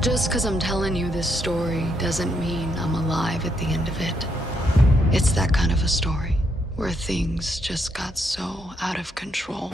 Just because I'm telling you this story doesn't mean I'm alive at the end of it. It's that kind of a story where things just got so out of control.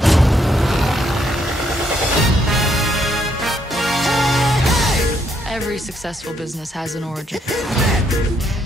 Every successful business has an origin.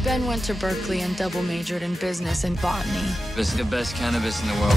Ben went to Berkeley and double majored in business and botany. This is the best cannabis in the world.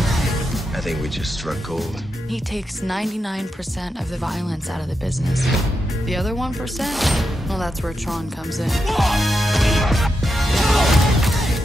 I think we just struck gold. He takes 99% of the violence out of the business. The other 1%, well, that's where Chon comes in.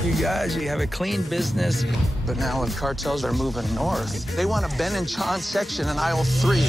You guys, you have a clean business. But now the cartels are moving north. They want a Ben and Chon section in aisle three.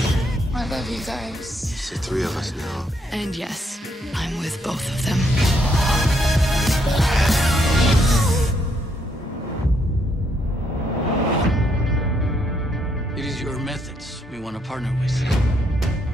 I love you guys. It's the three of us now. And yes, I'm with both of them. Methods we want to partner with.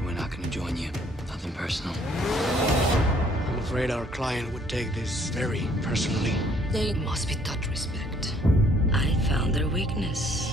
We're not gonna join you. Nothing personal. I'm afraid our client would take this very personally. They must be taught respect. I found their weakness.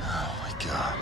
Oh my God.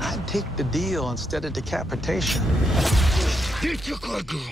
I'd take the deal instead of decapitation. Get your girl,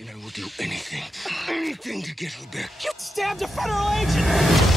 and I will do anything, anything to get her back. You stabbed a federal agent!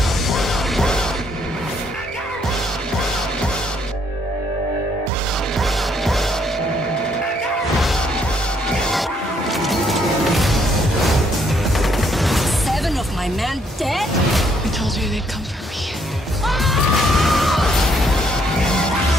Seven of my men dead? I told you they'd come for me.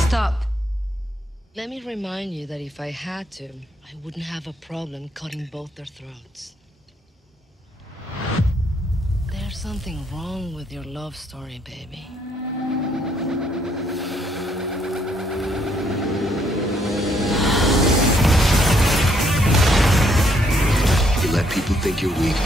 Stop. Let me remind you that if I had to, I wouldn't have a problem cutting both their throats. There's something wrong with your love story, baby. You let people think you're weak.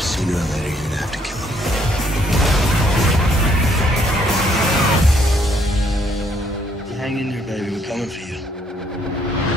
Sooner or later, you're gonna have to kill them. Hang in there, baby. We're coming for you.